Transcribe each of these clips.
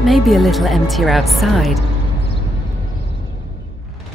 It may be a little emptier outside,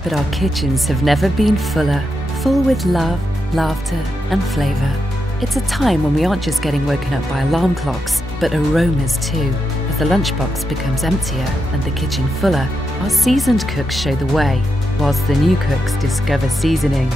but our kitchens have never been fuller, full with love, laughter, and flavour. It's a time when we aren't just getting woken up by alarm clocks, but aromas too. As the lunchbox becomes emptier and the kitchen fuller, our seasoned cooks show the way, whilst the new cooks discover seasoning.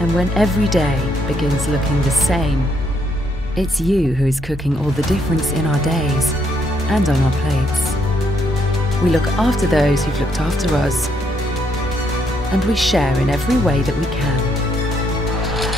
And when every day begins looking the same, it's you who is cooking all the difference in our days and on our plates. We look after those who've looked after us, and we share in every way that we can.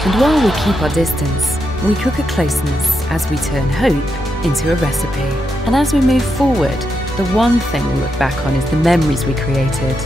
And while we keep our distance, we cook a closeness as we turn hope into a recipe. And as we move forward, the one thing we'll look back on is the memories we created.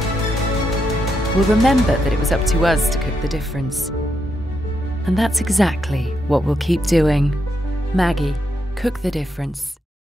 We'll remember that it was up to us to cook the difference. And that's exactly what we'll keep doing. Maggi, cook the difference.